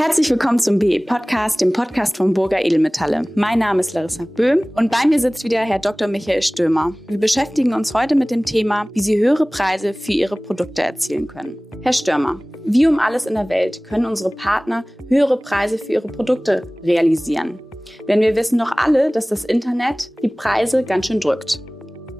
Herzlich willkommen zum BE Podcast, dem Podcast von Burger Edelmetalle. Mein Name ist Larissa Böhm und bei mir sitzt wieder Herr Dr. Michael Stömer. Wir beschäftigen uns heute mit dem Thema, wie Sie höhere Preise für Ihre Produkte erzielen können. Herr Stürmer, wie um alles in der Welt können unsere Partner höhere Preise für ihre Produkte realisieren? Denn wir wissen doch alle, dass das Internet die Preise ganz schön drückt.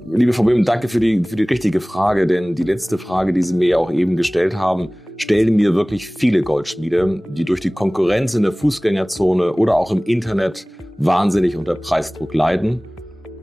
Liebe Frau Böhm, danke für die, für die richtige Frage, denn die letzte Frage, die Sie mir ja auch eben gestellt haben, stellen mir wirklich viele Goldschmiede, die durch die Konkurrenz in der Fußgängerzone oder auch im Internet wahnsinnig unter Preisdruck leiden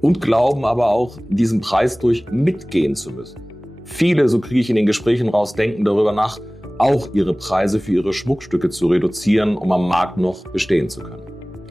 und glauben aber auch, diesen Preis durch mitgehen zu müssen. Viele, so kriege ich in den Gesprächen raus, denken darüber nach, auch ihre Preise für ihre Schmuckstücke zu reduzieren, um am Markt noch bestehen zu können.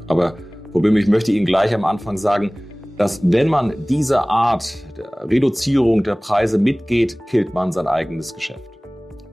Aber Böhm, ich möchte Ihnen gleich am Anfang sagen, dass wenn man diese Art der Reduzierung der Preise mitgeht, killt man sein eigenes Geschäft.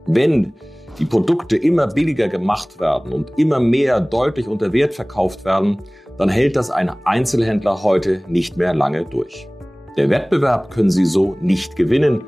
Wenn die Produkte immer billiger gemacht werden und immer mehr deutlich unter Wert verkauft werden, dann hält das ein Einzelhändler heute nicht mehr lange durch. Der Wettbewerb können Sie so nicht gewinnen,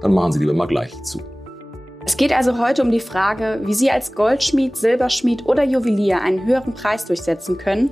dann machen Sie lieber mal gleich zu. Es geht also heute um die Frage, wie Sie als Goldschmied, Silberschmied oder Juwelier einen höheren Preis durchsetzen können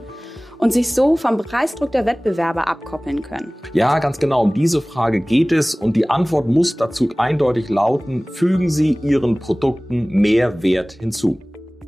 und sich so vom Preisdruck der Wettbewerber abkoppeln können? Ja, ganz genau. Um diese Frage geht es und die Antwort muss dazu eindeutig lauten, fügen Sie Ihren Produkten mehr Wert hinzu.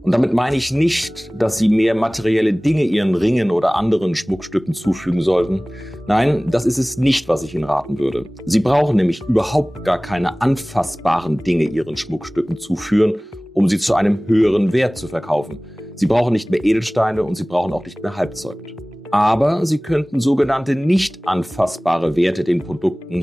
Und damit meine ich nicht, dass Sie mehr materielle Dinge Ihren Ringen oder anderen Schmuckstücken zufügen sollten. Nein, das ist es nicht, was ich Ihnen raten würde. Sie brauchen nämlich überhaupt gar keine anfassbaren Dinge Ihren Schmuckstücken zuführen, um sie zu einem höheren Wert zu verkaufen. Sie brauchen nicht mehr Edelsteine und Sie brauchen auch nicht mehr Halbzeug. Aber Sie könnten sogenannte nicht anfassbare Werte den Produkten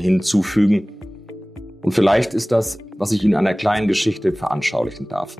hinzufügen. Und vielleicht ist das, was ich Ihnen in einer kleinen Geschichte veranschaulichen darf.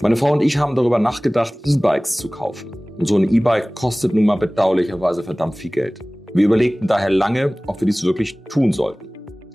Meine Frau und ich haben darüber nachgedacht, E-Bikes zu kaufen. Und so ein E-Bike kostet nun mal bedauerlicherweise verdammt viel Geld. Wir überlegten daher lange, ob wir dies wirklich tun sollten.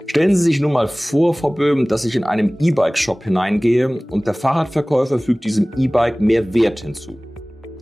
Stellen Sie sich nun mal vor, Frau Böhm, dass ich in einem E-Bike-Shop hineingehe und der Fahrradverkäufer fügt diesem E-Bike mehr Wert hinzu.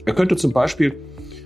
Er könnte zum Beispiel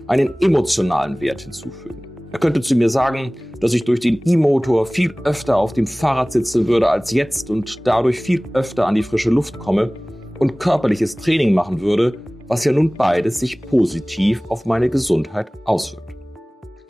einen emotionalen Wert hinzufügen. Er könnte zu mir sagen, dass ich durch den E-Motor viel öfter auf dem Fahrrad sitzen würde als jetzt und dadurch viel öfter an die frische Luft komme und körperliches Training machen würde, was ja nun beides sich positiv auf meine Gesundheit auswirkt.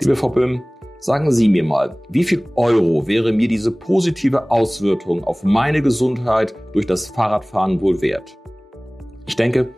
Liebe Frau Böhm, Sagen Sie mir mal, wie viel Euro wäre mir diese positive Auswirkung auf meine Gesundheit durch das Fahrradfahren wohl wert? Ich denke,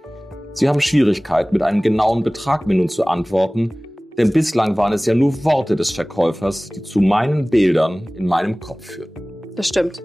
Sie haben Schwierigkeit, mit einem genauen Betrag mir nun zu antworten, denn bislang waren es ja nur Worte des Verkäufers, die zu meinen Bildern in meinem Kopf führten. Das stimmt.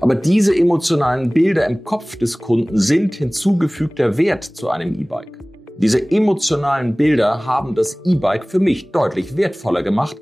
Aber diese emotionalen Bilder im Kopf des Kunden sind hinzugefügter Wert zu einem E-Bike. Diese emotionalen Bilder haben das E-Bike für mich deutlich wertvoller gemacht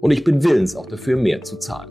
und ich bin willens auch dafür mehr zu zahlen.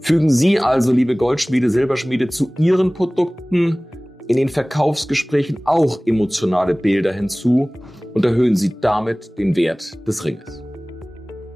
Fügen Sie also, liebe Goldschmiede, Silberschmiede, zu Ihren Produkten in den Verkaufsgesprächen auch emotionale Bilder hinzu und erhöhen Sie damit den Wert des Ringes.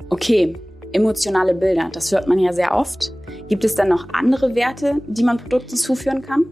Okay, emotionale Bilder, das hört man ja sehr oft. Gibt es dann noch andere Werte, die man Produkten zuführen kann?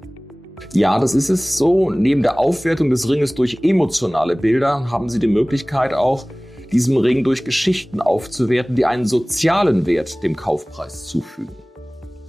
Ja, das ist es so. Neben der Aufwertung des Ringes durch emotionale Bilder haben Sie die Möglichkeit auch, diesem Ring durch Geschichten aufzuwerten, die einen sozialen Wert dem Kaufpreis zufügen.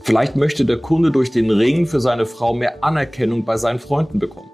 Vielleicht möchte der Kunde durch den Ring für seine Frau mehr Anerkennung bei seinen Freunden bekommen.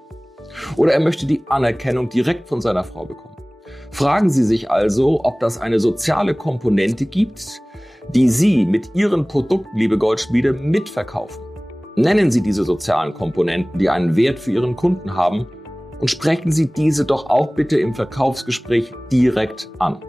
Oder er möchte die Anerkennung direkt von seiner Frau bekommen. Fragen Sie sich also, ob das eine soziale Komponente gibt, die Sie mit Ihren Produkten, liebe Goldschmiede, mitverkaufen. Nennen Sie diese sozialen Komponenten, die einen Wert für Ihren Kunden haben und sprechen Sie diese doch auch bitte im Verkaufsgespräch direkt an.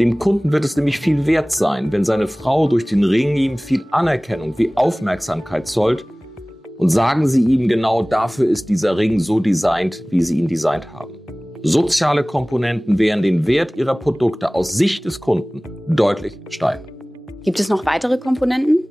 Dem Kunden wird es nämlich viel wert sein, wenn seine Frau durch den Ring ihm viel Anerkennung wie Aufmerksamkeit zollt und sagen Sie ihm genau dafür ist dieser Ring so designt, wie Sie ihn designt haben. Soziale Komponenten werden den Wert Ihrer Produkte aus Sicht des Kunden deutlich steigern. Gibt es noch weitere Komponenten?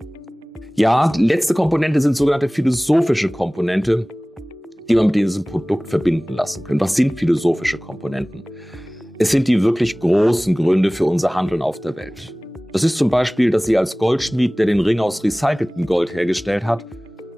Ja, letzte Komponente sind sogenannte philosophische Komponente, die man mit diesem Produkt verbinden lassen können. Was sind philosophische Komponenten? Es sind die wirklich großen Gründe für unser Handeln auf der Welt. Das ist zum Beispiel, dass Sie als Goldschmied, der den Ring aus recyceltem Gold hergestellt hat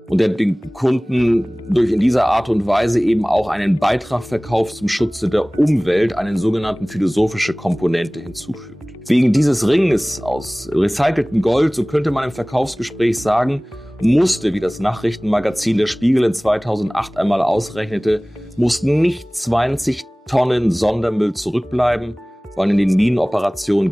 und der den Kunden durch in dieser Art und Weise eben auch einen Beitrag verkauft zum Schutze der Umwelt, einen sogenannten philosophische Komponente hinzufügt. Wegen dieses Ringes aus recyceltem Gold, so könnte man im Verkaufsgespräch sagen, musste, wie das Nachrichtenmagazin Der Spiegel in 2008 einmal ausrechnete, mussten nicht 20 Tonnen Sondermüll zurückbleiben, weil in den Minenoperationen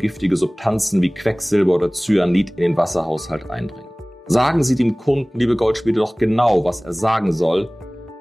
giftige Substanzen wie Quecksilber oder Cyanid in den Wasserhaushalt eindringen. Sagen Sie dem Kunden, liebe Goldspiele, doch genau, was er sagen soll,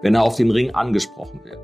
wenn er auf den Ring angesprochen wird.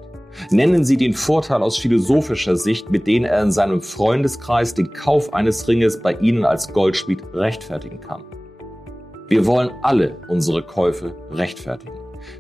Nennen Sie den Vorteil aus philosophischer Sicht, mit dem er in seinem Freundeskreis den Kauf eines Ringes bei Ihnen als Goldschmied rechtfertigen kann. Wir wollen alle unsere Käufe rechtfertigen.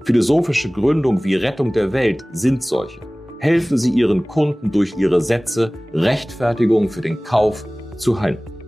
Philosophische Gründungen wie Rettung der Welt sind solche. Helfen Sie Ihren Kunden durch Ihre Sätze Rechtfertigung für den Kauf zu halten.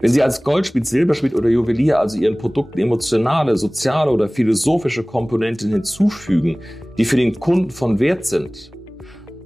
Wenn Sie als Goldschmied, Silberschmied oder Juwelier also Ihren Produkten emotionale, soziale oder philosophische Komponenten hinzufügen, die für den Kunden von Wert sind,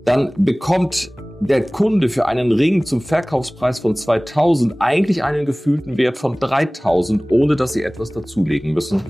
dann bekommt der Kunde für einen Ring zum Verkaufspreis von 2000 eigentlich einen gefühlten Wert von 3000, ohne dass Sie etwas dazulegen müssen,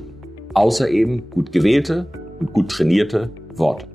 außer eben gut gewählte und gut trainierte Worte.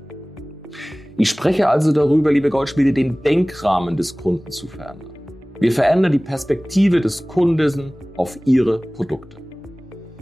Ich spreche also darüber, liebe Goldschmiede, den Denkrahmen des Kunden zu verändern. Wir verändern die Perspektive des Kunden auf ihre Produkte.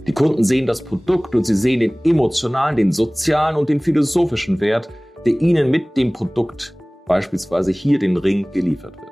Die Kunden sehen das Produkt und sie sehen den emotionalen, den sozialen und den philosophischen Wert, der ihnen mit dem Produkt, beispielsweise hier den Ring, geliefert wird.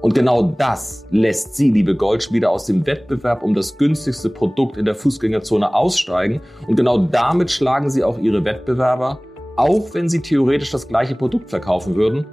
Und genau das lässt Sie, liebe Goldschmiede, aus dem Wettbewerb um das günstigste Produkt in der Fußgängerzone aussteigen. Und genau damit schlagen Sie auch Ihre Wettbewerber, auch wenn Sie theoretisch das gleiche Produkt verkaufen würden.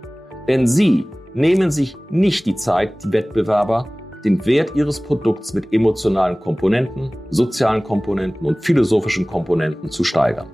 Denn Sie nehmen sich nicht die Zeit, die Wettbewerber, den Wert ihres Produkts mit emotionalen Komponenten, sozialen Komponenten und philosophischen Komponenten zu steigern.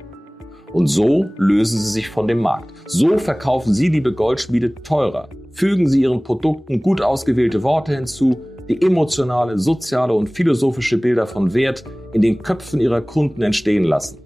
Und so lösen sie sich von dem Markt. So verkaufen Sie, liebe Goldschmiede, teurer. Fügen Sie Ihren Produkten gut ausgewählte Worte hinzu, die emotionale, soziale und philosophische Bilder von Wert in den Köpfen Ihrer Kunden entstehen lassen.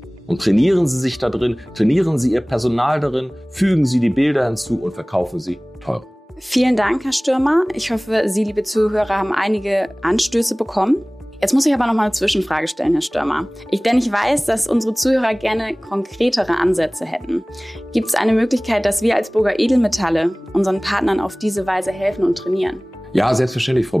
Und trainieren Sie sich da drin, trainieren Sie Ihr Personal darin, fügen Sie die Bilder hinzu und verkaufen Sie teurer. Vielen Dank, Herr Stürmer. Ich hoffe, Sie, liebe Zuhörer, haben einige Anstöße bekommen. Jetzt muss ich aber noch mal eine Zwischenfrage stellen, Herr Stürmer. Ich, denn ich weiß, dass unsere Zuhörer gerne konkretere Ansätze hätten. Gibt es eine Möglichkeit, dass wir als Burger Edelmetalle unseren Partnern auf diese Weise helfen und trainieren? Ja, selbstverständlich, Frau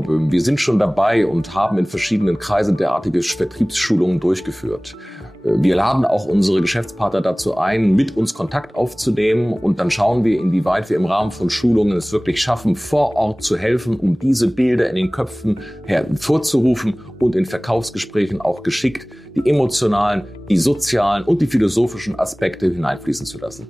Böhm. Wir sind schon dabei und haben in verschiedenen Kreisen derartige Vertriebsschulungen durchgeführt. Wir laden auch unsere Geschäftspartner dazu ein, mit uns Kontakt aufzunehmen und dann schauen wir, inwieweit wir im Rahmen von Schulungen es wirklich schaffen, vor Ort zu helfen, um diese Bilder in den Köpfen hervorzurufen und in Verkaufsgesprächen auch geschickt die emotionalen, die sozialen und die philosophischen Aspekte hineinfließen zu lassen.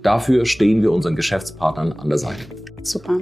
Dafür stehen wir unseren Geschäftspartnern an der Seite. Super.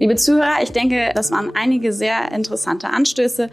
Liebe Zuhörer, ich denke, das waren einige sehr interessante Anstöße.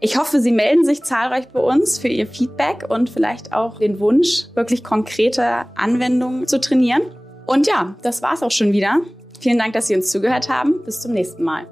Ich hoffe, Sie melden sich zahlreich bei uns für Ihr Feedback und vielleicht auch den Wunsch, wirklich konkrete Anwendungen zu trainieren. Und ja, das war's auch schon wieder. Vielen Dank, dass Sie uns zugehört haben. Bis zum nächsten Mal.